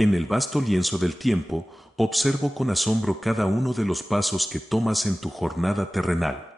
En el vasto lienzo del tiempo, observo con asombro cada uno de los pasos que tomas en tu jornada terrenal.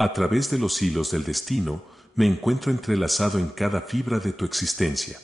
A través de los hilos del destino, me encuentro entrelazado en cada fibra de tu existencia.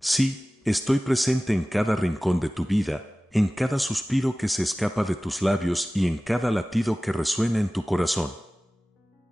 Sí, estoy presente en cada rincón de tu vida, en cada suspiro que se escapa de tus labios y en cada latido que resuena en tu corazón.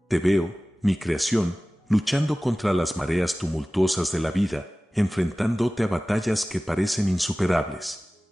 Te veo, mi creación, luchando contra las mareas tumultuosas de la vida, enfrentándote a batallas que parecen insuperables.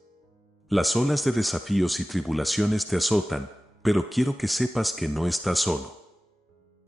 Las olas de desafíos y tribulaciones te azotan, pero quiero que sepas que no estás solo.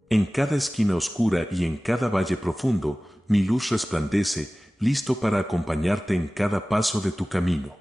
En cada esquina oscura y en cada valle profundo, mi luz resplandece, listo para acompañarte en cada paso de tu camino.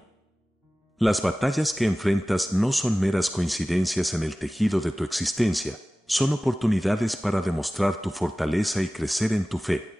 Las batallas que enfrentas no son meras coincidencias en el tejido de tu existencia, son oportunidades para demostrar tu fortaleza y crecer en tu fe.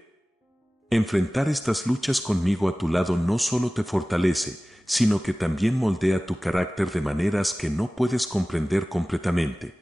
Enfrentar estas luchas conmigo a tu lado no solo te fortalece, sino que también moldea tu carácter de maneras que no puedes comprender completamente.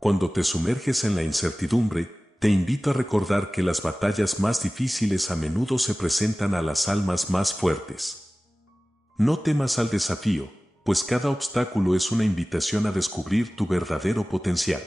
Cuando te sumerges en la incertidumbre, te invito a recordar que las batallas más difíciles a menudo se presentan a las almas más fuertes. No temas al desafío, pues cada obstáculo es una invitación a descubrir tu verdadero potencial.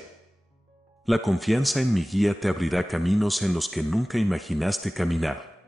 La confianza en mi guía te abrirá caminos en los que nunca imaginaste caminar.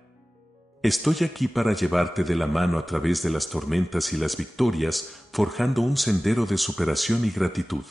Estoy aquí para llevarte de la mano a través de las tormentas y las victorias, forjando un sendero de superación y gratitud.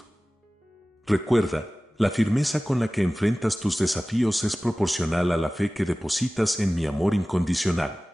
Recuerda, la firmeza con la que enfrentas tus desafíos es proporcional a la fe que depositas en mi amor incondicional.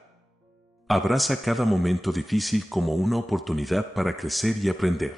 Abraza cada momento difícil como una oportunidad para crecer y aprender.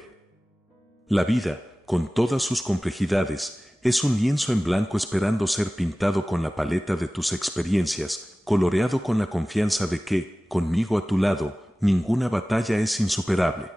La vida, con todas sus complejidades, es un lienzo en blanco esperando ser pintado con la paleta de tus experiencias, coloreado con la confianza de que, conmigo a tu lado, ninguna batalla es insuperable.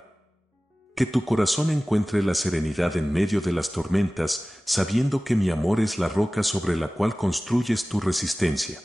Que tu corazón encuentre la serenidad en medio de las tormentas, sabiendo que mi amor es la roca sobre la cual construyes tu resistencia.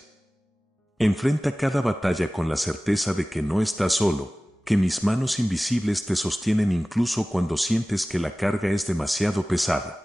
Enfrenta cada batalla con la certeza de que no estás solo, que mis manos invisibles te sostienen incluso cuando sientes que la carga es demasiado pesada.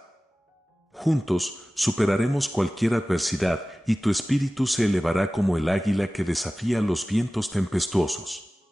Juntos superaremos cualquier adversidad y tu espíritu se elevará como el águila que desafía los vientos tempestuosos.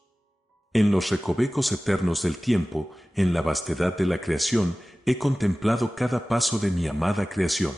En los recovecos eternos del tiempo, en la vastedad de la creación, he contemplado cada paso de mi amada creación.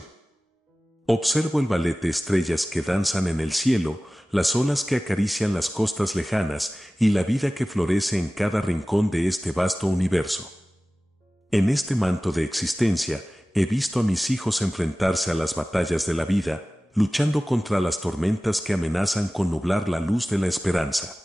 Observo el ballet de estrellas que danzan en el cielo, las olas que acarician las costas lejanas y la vida que florece en cada rincón de este vasto universo. En este manto de existencia, he visto a mis hijos enfrentarse a las batallas de la vida, luchando contra las tormentas que amenazan con nublar la luz de la esperanza.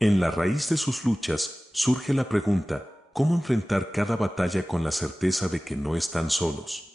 En la raíz de sus luchas surge la pregunta, ¿cómo enfrentar cada batalla con la certeza de que no están solos?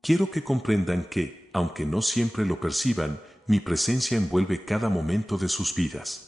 Quiero que comprendan que, aunque no siempre lo perciban, mi presencia envuelve cada momento de sus vidas.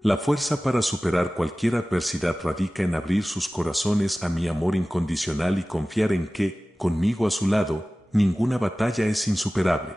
La fuerza para superar cualquier adversidad radica en abrir sus corazones a mi amor incondicional y confiar en que, conmigo a su lado, ninguna batalla es insuperable.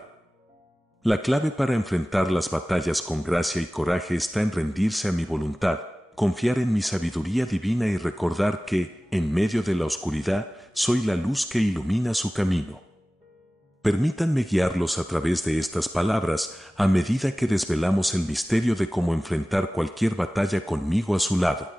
La clave para enfrentar las batallas con gracia y coraje está en rendirse a mi voluntad, confiar en mi sabiduría divina y recordar que, en medio de la oscuridad, soy la luz que ilumina su camino. Permítanme guiarlos a través de estas palabras a medida que desvelamos el misterio de cómo enfrentar cualquier batalla conmigo a su lado.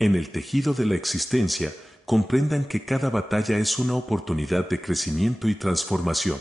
En el tejido de la existencia, comprendan que cada batalla es una oportunidad de crecimiento y transformación.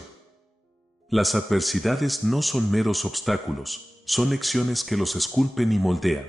Las adversidades no son meros obstáculos, son lecciones que los esculpen y moldean.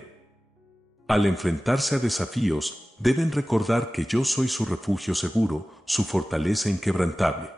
Al enfrentarse a desafíos, deben recordar que yo soy su refugio seguro, su fortaleza inquebrantable.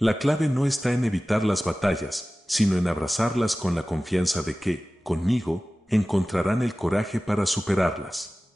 La clave no está en evitar las batallas, sino en abrazarlas con la confianza de que, conmigo, encontrarán el coraje para superarlas.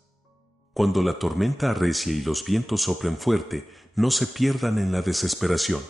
Cuando la tormenta arrecie y los vientos soplen fuerte, no se pierdan en la desesperación.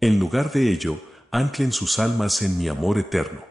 En lugar de ello, anclen sus almas en mi amor eterno.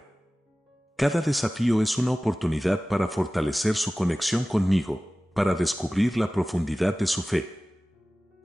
Cada desafío es una oportunidad para fortalecer su conexión conmigo, para descubrir la profundidad de su fe.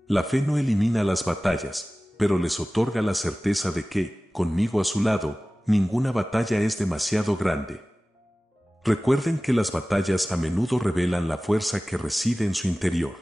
La fe no elimina las batallas, pero les otorga la certeza de que, conmigo a su lado, ninguna batalla es demasiado grande. Recuerden que las batallas a menudo revelan la fuerza que reside en su interior.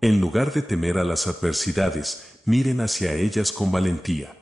En lugar de temer a las adversidades, miren hacia ellas con valentía.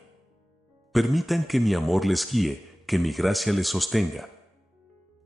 Permitan que mi amor les guíe, que mi gracia les sostenga.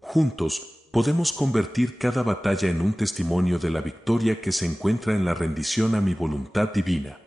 Juntos, podemos convertir cada batalla en un testimonio de la victoria que se encuentra en la rendición a mi voluntad divina.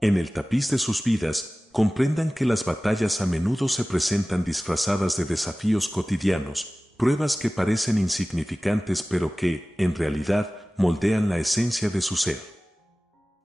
En el tapiz de sus vidas, comprendan que las batallas a menudo se presentan disfrazadas de desafíos cotidianos, pruebas que parecen insignificantes pero que, en realidad, moldean la esencia de su ser.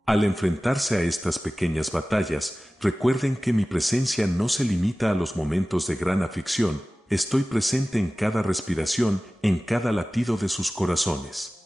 Al enfrentarse a estas pequeñas batallas, recuerden que mi presencia no se limita a los momentos de gran aflicción, estoy presente en cada respiración, en cada latido de sus corazones.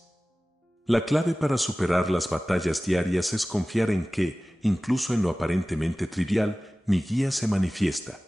La clave para superar las batallas diarias es confiar en que, incluso en lo aparentemente trivial, mi guía se manifiesta.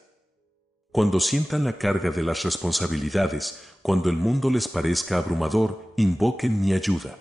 Cuando sientan la carga de las responsabilidades, cuando el mundo les parezca abrumador, invoquen mi ayuda.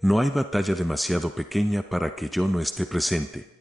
No hay batalla demasiado pequeña para que yo no esté presente.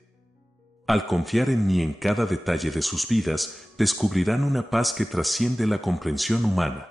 Al confiar en mí en cada detalle de sus vidas, descubrirán una paz que trasciende la comprensión humana.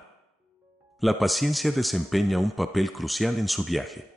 La paciencia desempeña un papel crucial en su viaje.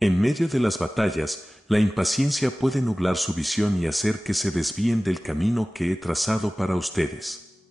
En medio de las batallas, la impaciencia puede nublar su visión y hacer que se desvíen del camino que he trazado para ustedes.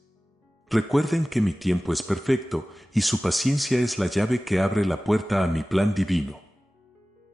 Recuerden que mi tiempo es perfecto y su paciencia es la llave que abre la puerta a mi plan divino.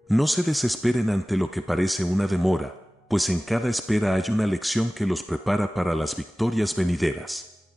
No se desesperen ante lo que parece una demora, pues en cada espera hay una lección que los prepara para las victorias venideras.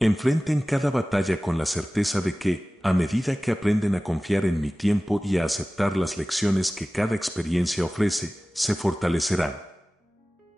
Enfrenten cada batalla con la certeza de que, a medida que aprenden a confiar en mi tiempo y a aceptar las lecciones que cada experiencia ofrece, se fortalecerán.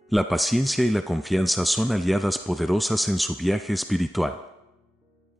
La paciencia y la confianza son aliadas poderosas en su viaje espiritual.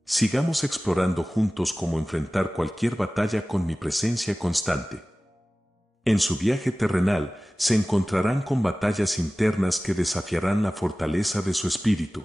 Sigamos explorando juntos cómo enfrentar cualquier batalla con mi presencia constante. En su viaje terrenal se encontrarán con batallas internas que desafiarán la fortaleza de su espíritu.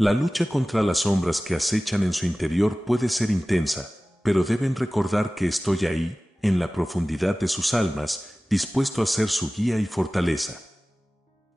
La lucha contra las sombras que acechan en su interior puede ser intensa, pero deben recordar que estoy ahí, en la profundidad de sus almas, dispuesto a ser su guía y fortaleza.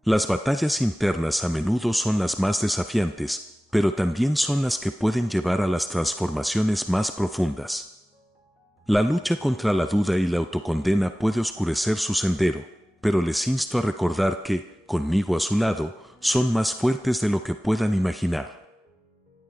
Las batallas internas a menudo son las más desafiantes, pero también son las que pueden llevar a las transformaciones más profundas. La lucha contra la duda y la autocondena puede oscurecer su sendero, pero les insto a recordar que, conmigo a su lado, son más fuertes de lo que puedan imaginar.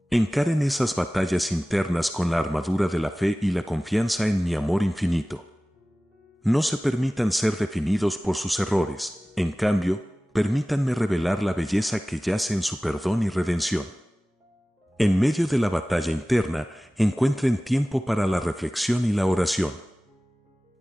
Encaren esas batallas internas con la armadura de la fe y la confianza en mi amor infinito. No se permitan ser definidos por sus errores, en cambio, permítanme revelar la belleza que yace en su perdón y redención. En medio de la batalla interna, encuentren tiempo para la reflexión y la oración.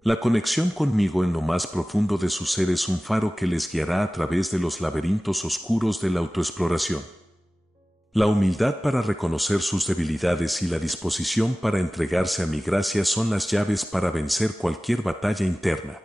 La conexión conmigo en lo más profundo de su ser es un faro que les guiará a través de los laberintos oscuros de la autoexploración. La humildad para reconocer sus debilidades y la disposición para entregarse a mi gracia son las llaves para vencer cualquier batalla interna.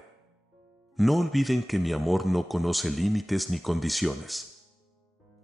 No olviden que mi amor no conoce límites ni condiciones.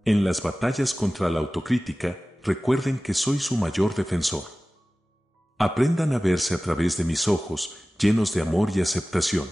En las batallas contra la autocrítica, recuerden que soy su mayor defensor. Aprendan a verse a través de mis ojos, llenos de amor y aceptación.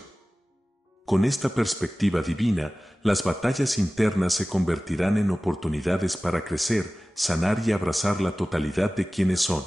Con esta perspectiva divina, las batallas internas se convertirán en oportunidades para crecer, sanar y abrazar la totalidad de quienes son.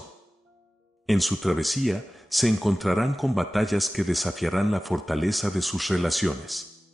En su travesía, se encontrarán con batallas que desafiarán la fortaleza de sus relaciones.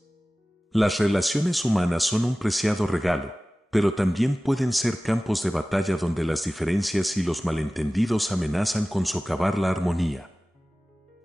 Las relaciones humanas son un preciado regalo, pero también pueden ser campos de batalla donde las diferencias y los malentendidos amenazan con socavar la armonía.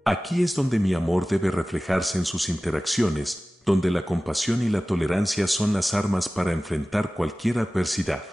Aquí es donde mi amor debe reflejarse en sus interacciones, donde la compasión y la tolerancia son las armas para enfrentar cualquier adversidad.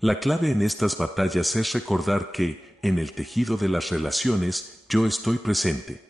La clave en estas batallas es recordar que, en el tejido de las relaciones, yo estoy presente.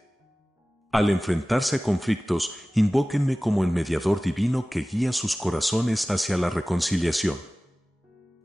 Al enfrentarse a conflictos, invóquenme como el mediador divino que guía sus corazones hacia la reconciliación.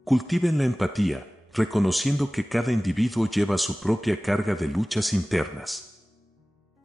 Cultiven la empatía, reconociendo que cada individuo lleva su propia carga de luchas internas.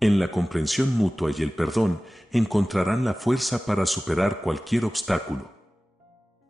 En la comprensión mutua y el perdón encontrarán la fuerza para superar cualquier obstáculo.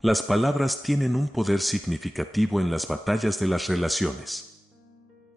Las palabras tienen un poder significativo en las batallas de las relaciones.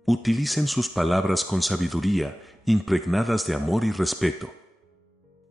Utilicen sus palabras con sabiduría, impregnadas de amor y respeto.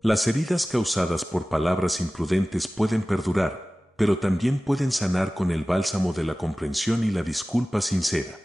Las heridas causadas por palabras imprudentes pueden perdurar, pero también pueden sanar con el bálsamo de la comprensión y la disculpa sincera.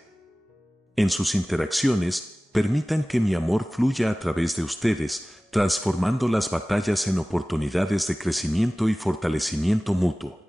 En sus interacciones, Permitan que mi amor fluya a través de ustedes, transformando las batallas en oportunidades de crecimiento y fortalecimiento mutuo.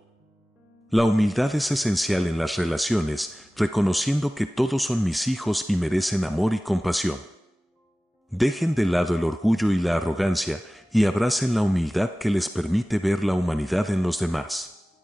La humildad es esencial en las relaciones, reconociendo que todos son mis hijos y merecen amor y compasión. Dejen de lado el orgullo y la arrogancia y abracen la humildad que les permite ver la humanidad en los demás.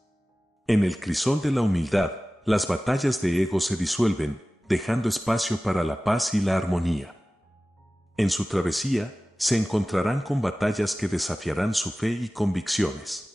En el crisol de la humildad, las batallas de ego se disuelven, dejando espacio para la paz y la armonía. En su travesía, se encontrarán con batallas que desafiarán su fe y convicciones.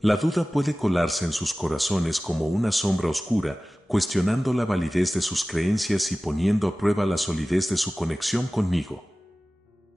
La duda puede colarse en sus corazones como una sombra oscura, cuestionando la validez de sus creencias y poniendo a prueba la solidez de su conexión conmigo.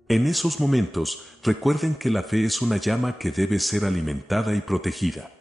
En esos momentos, recuerden que la fe es una llama que debe ser alimentada y protegida.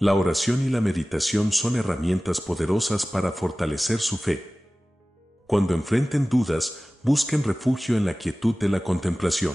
La oración y la meditación son herramientas poderosas para fortalecer su fe. Cuando enfrenten dudas, busquen refugio en la quietud de la contemplación.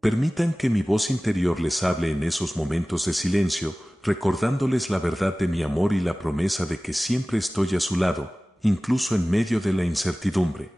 Permitan que mi voz interior les hable en esos momentos de silencio, recordándoles la verdad de mi amor y la promesa de que siempre estoy a su lado, incluso en medio de la incertidumbre.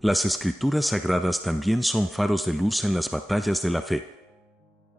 Las escrituras sagradas también son faros de luz en las batallas de la fe.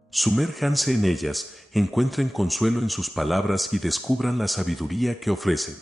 Sumérjanse en ellas, encuentren consuelo en sus palabras y descubran la sabiduría que ofrecen.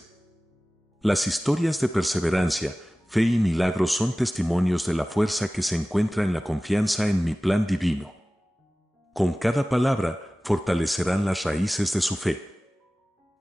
Las historias de perseverancia, fe y milagros son testimonios de la fuerza que se encuentra en la confianza en mi plan divino. Con cada palabra, fortalecerán las raíces de su fe.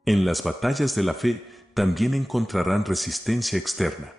En las batallas de la fe, también encontrarán resistencia externa.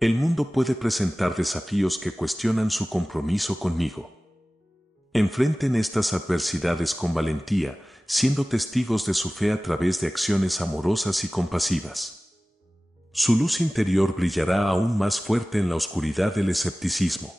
El mundo puede presentar desafíos que cuestionan su compromiso conmigo. Enfrenten estas adversidades con valentía, siendo testigos de su fe a través de acciones amorosas y compasivas. Su luz interior brillará aún más fuerte en la oscuridad del escepticismo.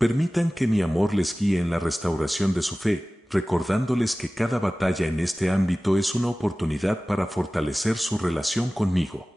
Permitan que mi amor les guíe en la restauración de su fe, recordándoles que cada batalla en este ámbito es una oportunidad para fortalecer su relación conmigo.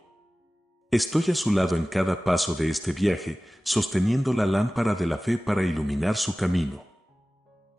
Estoy a su lado en cada paso de este viaje, sosteniendo la lámpara de la fe para iluminar su camino.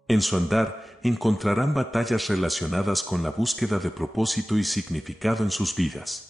En su andar encontrarán batallas relacionadas con la búsqueda de propósito y significado en sus vidas.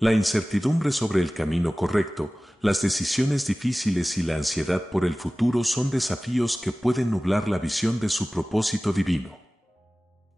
La incertidumbre sobre el camino correcto, las decisiones difíciles y la ansiedad por el futuro son desafíos que pueden nublar la visión de su propósito divino.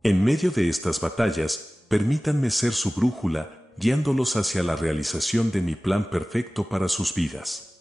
En medio de estas batallas, permítanme ser su brújula, guiándolos hacia la realización de mi plan perfecto para sus vidas.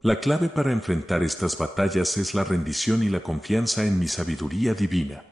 La clave para enfrentar estas batallas es la rendición y la confianza en mi sabiduría divina.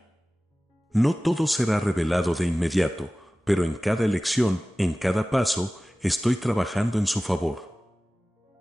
No todo será revelado de inmediato, pero en cada elección, en cada paso, estoy trabajando en su favor.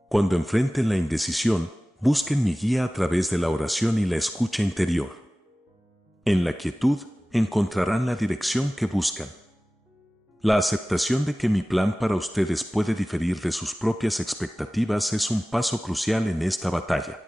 Cuando enfrenten la indecisión, busquen mi guía a través de la oración y la escucha interior. En la quietud, encontrarán la dirección que buscan. La aceptación de que mi plan para ustedes puede diferir de sus propias expectativas es un paso crucial en esta batalla.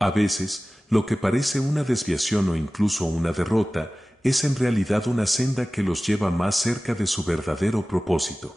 A veces, lo que parece una desviación o incluso una derrota, es en realidad una senda que los lleva más cerca de su verdadero propósito.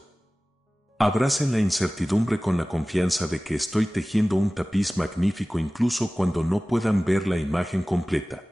Abracen la incertidumbre con la confianza de que estoy tejiendo un tapiz magnífico incluso cuando no puedan ver la imagen completa.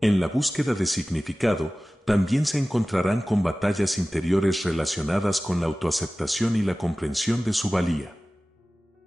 En la búsqueda de significado, también se encontrarán con batallas interiores relacionadas con la autoaceptación y la comprensión de su valía.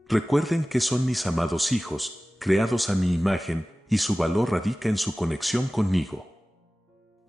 Recuerden que son mis amados hijos, creados a mi imagen, y su valor radica en su conexión conmigo.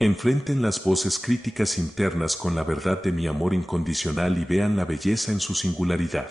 Enfrenten las voces críticas internas con la verdad de mi amor incondicional y vean la belleza en su singularidad.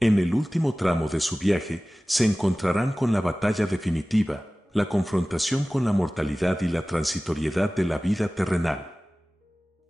En el último tramo de su viaje, se encontrarán con la batalla definitiva, la confrontación con la mortalidad y la transitoriedad de la vida terrenal.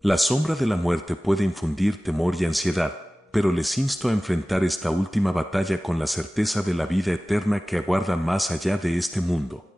La sombra de la muerte puede infundir temor y ansiedad, pero les insto a enfrentar esta última batalla con la certeza de la vida eterna que aguarda más allá de este mundo.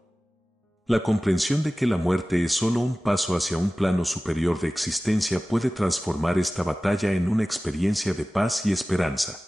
La comprensión de que la muerte es solo un paso hacia un plano superior de existencia puede transformar esta batalla en una experiencia de paz y esperanza.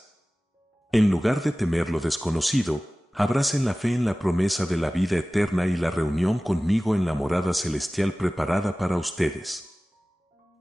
En lugar de temer lo desconocido, abracen la fe en la promesa de la vida eterna y la reunión conmigo en la morada celestial preparada para ustedes.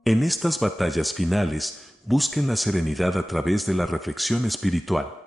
En estas batallas finales, busquen la serenidad a través de la reflexión espiritual.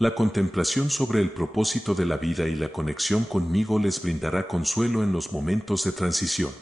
La contemplación sobre el propósito de la vida y la conexión conmigo les brindará consuelo en los momentos de transición.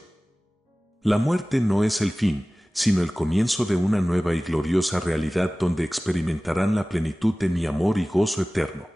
La muerte no es el fin, sino el comienzo de una nueva y gloriosa realidad donde experimentarán la plenitud de mi amor y gozo eterno.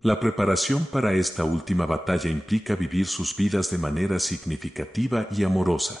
La preparación para esta última batalla implica vivir sus vidas de manera significativa y amorosa.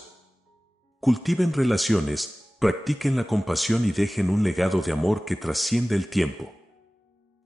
Cultiven relaciones, practiquen la compasión y dejen un legado de amor que trasciende el tiempo.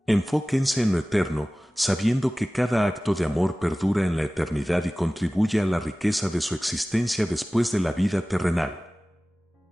Enfóquense en lo eterno, sabiendo que cada acto de amor perdura en la eternidad y contribuye a la riqueza de su existencia después de la vida terrenal.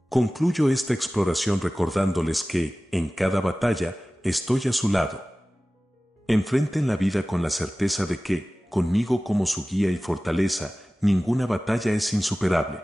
Concluyo esta exploración recordándoles que, en cada batalla, estoy a su lado. Enfrenten la vida con la certeza de que, conmigo como su guía y fortaleza, ninguna batalla es insuperable.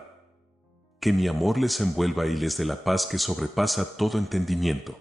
Que mi amor les envuelva y les dé la paz que sobrepasa todo entendimiento.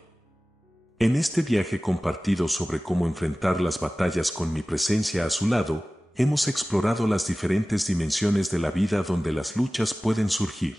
En este viaje compartido sobre cómo enfrentar las batallas con mi presencia a su lado, hemos explorado las diferentes dimensiones de la vida donde las luchas pueden surgir.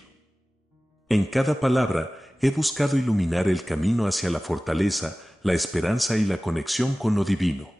En cada palabra, he buscado iluminar el camino hacia la fortaleza, la esperanza y la conexión con lo divino.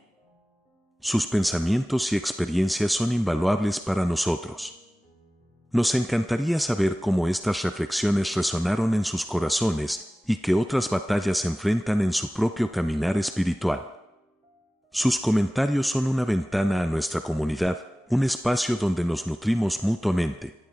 Sus pensamientos y experiencias son invaluables para nosotros. Nos encantaría saber cómo estas reflexiones resonaron en sus corazones y qué otras batallas enfrentan en su propio caminar espiritual. Sus comentarios son una ventana a nuestra comunidad, un espacio donde nos nutrimos mutuamente.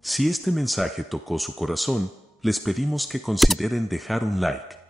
Si este mensaje tocó su corazón, les pedimos que consideren dejar un like.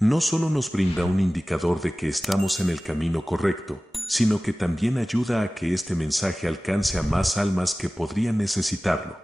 No solo nos brinda un indicador de que estamos en el camino correcto, sino que también ayuda a que este mensaje alcance a más almas que podrían necesitarlo.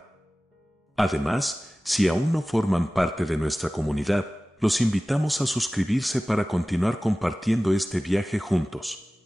Además, si aún no forman parte de nuestra comunidad, los invitamos a suscribirse para continuar compartiendo este viaje juntos.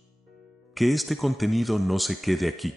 Que este contenido no se quede aquí.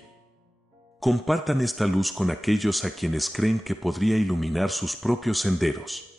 Compartan esta luz con aquellos a quienes creen que podría iluminar sus propios senderos.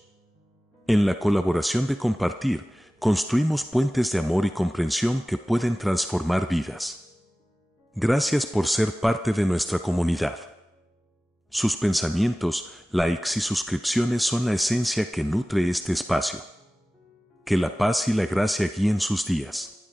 En la colaboración de compartir, construimos puentes de amor y comprensión que pueden transformar vidas. Gracias por ser parte de nuestra comunidad. Sus pensamientos, likes y suscripciones son la esencia que nutre este espacio. Que la paz y la gracia guíen sus días.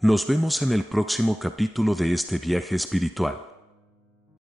Nos vemos en el próximo capítulo de este viaje espiritual.